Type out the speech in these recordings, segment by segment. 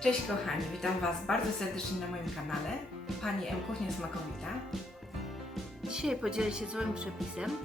Cześć kochani, witam Was bardzo serdecznie na moim kanale Pani M. Kuchnia Smakowita. Dzisiaj podzielę się złym przepisem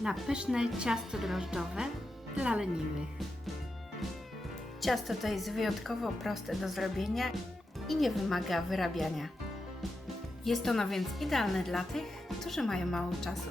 na pyszne ciasto drożdżowe dla leniwych. Ciasto to jest wyjątkowo proste do zrobienia i nie wymaga wyrabiania. Jest ono więc idealne dla tych, którzy mają mało czasu.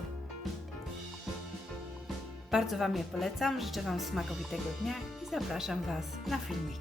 Bardzo Wam je polecam, życzę Wam smakowitego dnia zapraszam Was na filmik.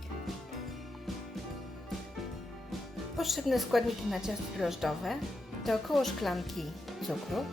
Potrzebne składniki na ciasto drożdżowe to około szklanki cukru,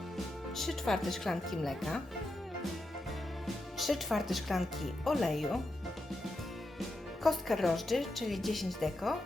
3 czwarte szklanki mleka, 3 czwarte szklanki oleju, kostka drożdży, czyli 10 deko,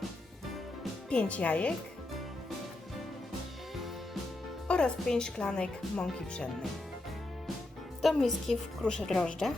5 jajek oraz 5 szklanek mąki pszennej. Do miski wkruszę drożdże.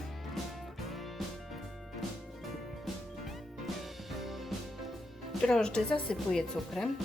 Drożdże zasypuję cukrem.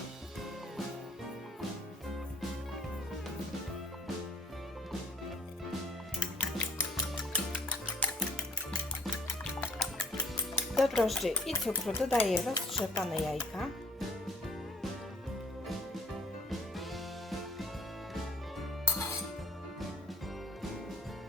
Do drożdży i cukru dodaję roztrzepane jajka.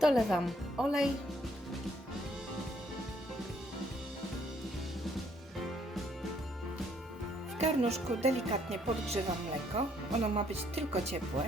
Dolewam olej. Garnuszku delikatnie podgrzewam mleko. Ono ma być tylko ciepłe.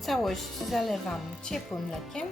Całość zalewam ciepłym mlekiem.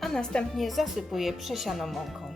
A następnie zasypuję przesianą mąką.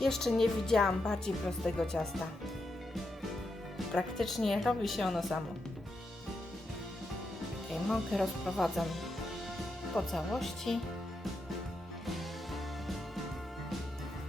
Jeszcze nie widziałam bardziej prostego ciasta. Praktycznie robi się ono samo. Okay, mąkę rozprowadzam po całości.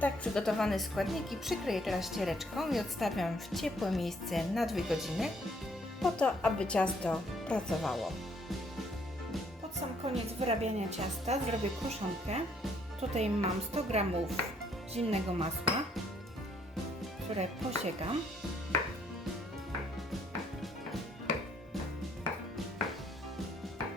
Tak przygotowane składniki przykryję teraz ściereczką i odstawiam w ciepłe miejsce na 2 godziny po to, aby ciasto pracowało. Pod sam koniec wyrabiania ciasta zrobię kruszonkę. Tutaj mam 100 gramów zimnego masła, które posiekam.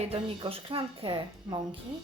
Dodaję do niego szklankę mąki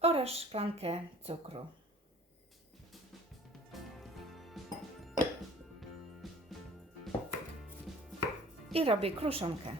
oraz szklankę cukru. I robię kruszonkę.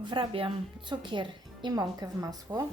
Wrabiam cukier i mąkę w masło.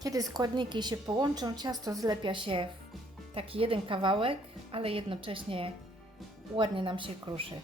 Kiedy składniki się połączą, ciasto zlepia się w taki jeden kawałek, ale jednocześnie ładnie nam się kruszy.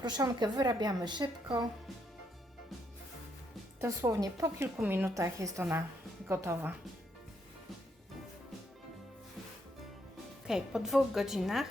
Kruszonkę wyrabiamy szybko. Dosłownie po kilku minutach jest ona gotowa. Ok, po dwóch godzinach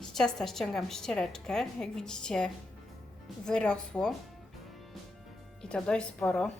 z ciasta ściągam ściereczkę. Jak widzicie, wyrosło i to dość sporo.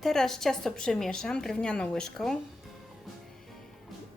Teraz ciasto przemieszam drewnianą łyżką.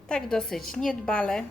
Tak dosyć niedbale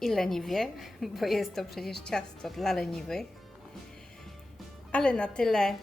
i leniwie, bo jest to przecież ciasto dla leniwych. Ale na tyle,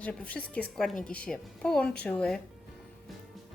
żeby wszystkie składniki się połączyły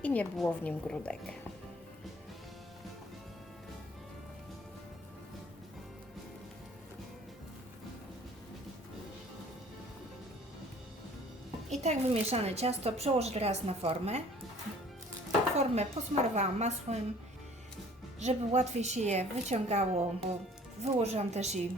i nie było w nim grudek. I tak wymieszane ciasto przełożę teraz na formę. Formę posmarowałam masłem, żeby łatwiej się je wyciągało, bo wyłożyłam też i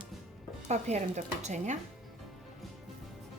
papierem do pieczenia.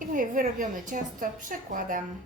I moje wyrobione ciasto przekładam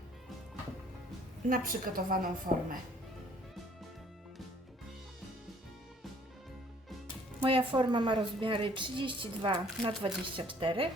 na przygotowaną formę. Moja forma ma rozmiary 32 na 24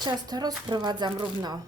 Ciasto rozprowadzam równo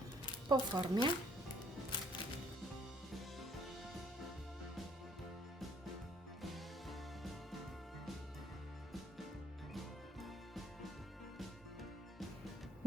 po formie.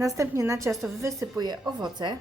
Następnie na ciasto wysypuję owoce.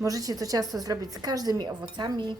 Możecie to ciasto zrobić z każdymi owocami.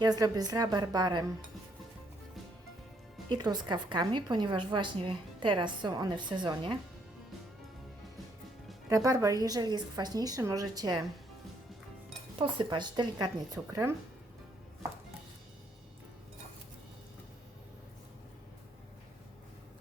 Ja zrobię z rabarbarem i truskawkami, ponieważ właśnie teraz są one w sezonie. Rabarbar, jeżeli jest kwaśniejszy, możecie posypać delikatnie cukrem.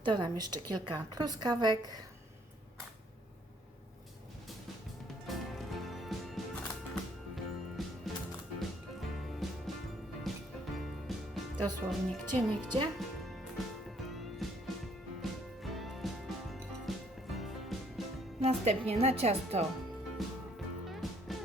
Dodam jeszcze kilka truskawek. Dosłownie gdzie, nigdzie. Następnie na ciasto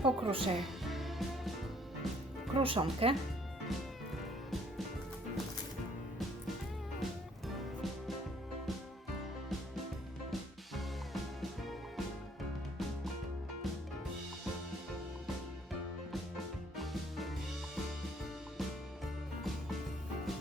pokruszę kruszonkę.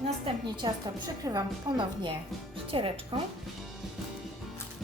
Następnie ciasto przykrywam ponownie ściereczką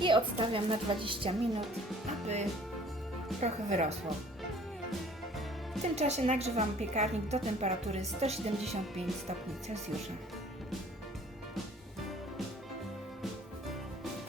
i odstawiam na 20 minut, aby trochę wyrosło. W tym czasie nagrzewam piekarnik do temperatury 175 stopni Celsjusza.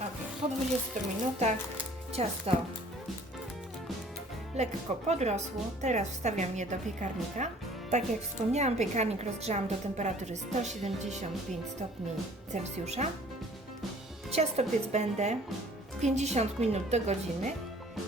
Ok, po 20 minutach ciasto lekko podrosło. Teraz wstawiam je do piekarnika. Tak jak wspomniałam, piekarnik rozgrzałam do temperatury 175 stopni Celsjusza. Ciasto piec będę 50 minut do godziny.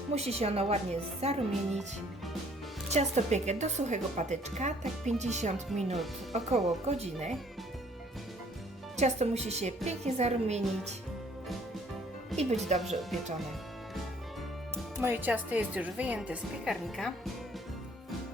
Musi się ono ładnie zarumienić. Ciasto piekę do suchego patyczka, tak 50 minut, około godziny. Ciasto musi się pięknie zarumienić i być dobrze upieczone. Moje ciasto jest już wyjęte z piekarnika.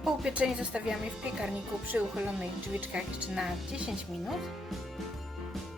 Po upieczeniu zostawiamy w piekarniku przy uchylonych drzwiczkach jeszcze na 10 minut.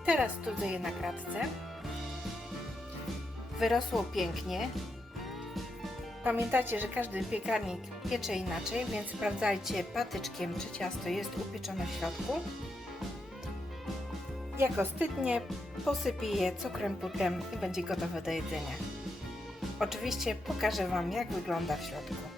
Teraz studzę je na kratce. Wyrosło pięknie. Pamiętajcie, że każdy piekarnik piecze inaczej, więc sprawdzajcie patyczkiem, czy ciasto jest upieczone w środku. Jak ostygnie, posypię je cukrem putrem i będzie gotowe do jedzenia. Oczywiście pokażę Wam, jak wygląda w środku.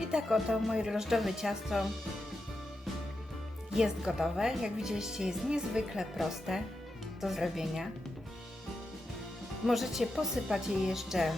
I tak oto moje drożdżowe ciasto jest gotowe. Jak widzieliście, jest niezwykle proste do zrobienia. Możecie posypać je jeszcze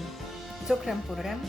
cukrem pudrem.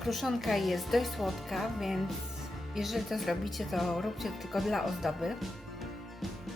Kruszonka jest dość słodka, więc jeżeli to zrobicie, to róbcie tylko dla ozdoby.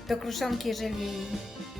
Do kruszonki, jeżeli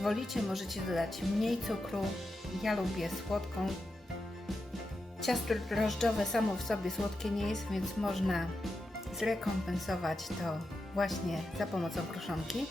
wolicie, możecie dodać mniej cukru. Ja lubię słodką. Ciasto drożdżowe samo w sobie słodkie nie jest, więc można zrekompensować to właśnie za pomocą kruszonki.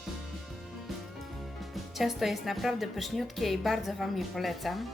Ciasto jest naprawdę pyszniutkie i bardzo Wam je polecam.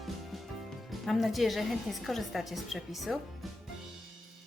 Mam nadzieję, że chętnie skorzystacie z przepisu.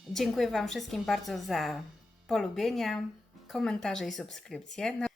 Dziękuję Wam wszystkim bardzo za polubienia, komentarze i subskrypcje. No-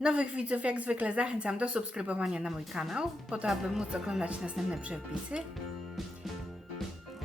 Nowych widzów jak zwykle zachęcam do subskrybowania na mój kanał, po to, aby móc oglądać następne przepisy.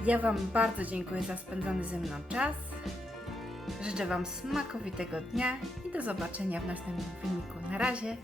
Ja Wam bardzo dziękuję za spędzony ze mną czas. Życzę Wam smakowitego dnia i do zobaczenia w następnym filmiku. Na razie,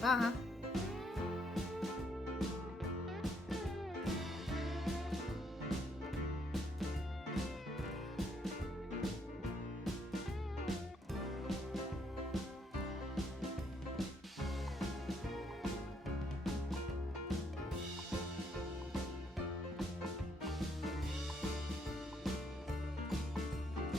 pa!